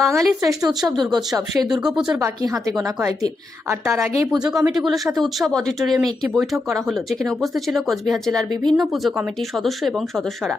বাঙালির শ্রেষ্ঠ উৎসব দুর্গোৎসব। সেই দুর্গাপুজোর বাকি হাতে গোনা কয়েকদিন। আর তার আগেই পুজো কমিটিগুলোর সাথে উৎসব অডিটোরিয়ামে একটি বৈঠক করা হলো, যেখানে উপস্থিত ছিল কোচবিহার জেলার বিভিন্ন পুজো কমিটির সদস্য এবং সদস্যরা।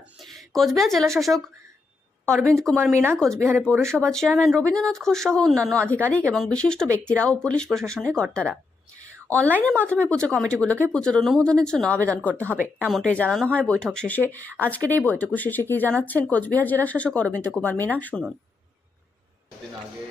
কোচবিহার জেলা শাসক অরবিন্দ কুমার মিনা, কোচবিহারে পৌরসভার চেয়ারম্যান রবীন্দ্রনাথ ঘোষ সহ অন্যান্য আধিকারিক এবং বিশিষ্ট ব্যক্তিরা ও পুলিশ প্রশাসনের কর্তারা। অনলাইনের মাধ্যমে পুজো কমিটিগুলোকে পুজোর অনুমোদনের জন্য আবেদন করতে হবে, এমনটাই জানানো হয় বৈঠক শেষে। আজকের এই বৈঠক শেষে কি জানাচ্ছেন কোচবিহার জেলা শাসক অরবিন্দ কুমার মিনা, শুনুন। দিন আগে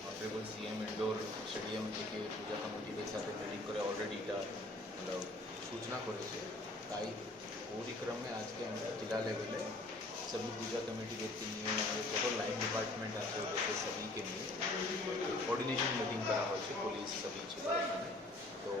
অনারেবল সিএম ইন্ডোর স্টেডিয়াম থেকে পূজা কমিটিদের সাথে মিটিং করে অলরেডি এটা मतलब सूचना করেছে তাই ওরই ক্রমে আজকে আমরা জেলা লেভেলে सभी पूजा कमेटी व्यक्ति নিয়ে আমাদের যত লাইন ডিপার্টমেন্ট আছে ওদেরকে সবইকে নিয়ে কোঅর্ডিনেশন মিটিং করা হয়েছে পুলিশ সবই ছিল ওখানে তো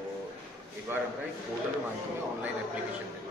এবার আমরা এই পোর্টালের মাধ্যমে অনলাইন অ্যাপ্লিকেশন নেব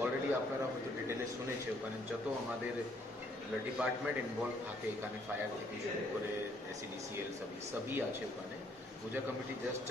অলরেডি আপনারা হয়তো ডিটেলে শুনেছে ওখানে যত আমাদের ডিপার্টমেন্ট ইনভলভ থাকে এখানে ফায়ার থেকে শুরু করে এসিডিসিএল সবই সবই আছে ওখানে। পূজা কমিটি জাস্ট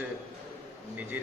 নিজের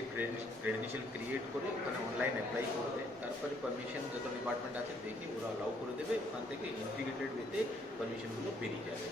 ক্রেডেন্সিয়াল ক্রিয়েট করে ওখানে অনলাইন অ্যাপ্লাই করবে। তারপরে পারমিশন যত ডিপার্টমেন্ট আছে দেখে ওরা অ্যালাউ করে দেবে। ওখান থেকে ইন্টিগ্রেটেড ওয়েতে পারমিশনগুলো বেরিয়ে যাবে।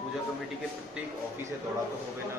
পূজা কমিটিকে প্রত্যেক অফিসে দৌড়াতে হবে না।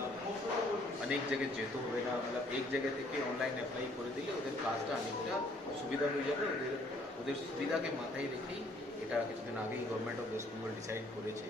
অনেক জায়গায় যেতে হবে না মানে এক জায়গা থেকে অনলাইন অ্যাপ্লাই করে দিলে ওদের কাজটা অনেকটা সুবিধা হয়ে যাবে। ওদের ওদের সুবিধাকে মাথায় রেখেই এটা কিছুদিন আগেই government of West Bengal decide করেছে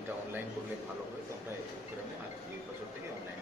এটা অনলাইন করলে ভালো হয় তো আমরা এই প্রোগ্রামে আজকে বছর থেকে অনলাইনটা শুরু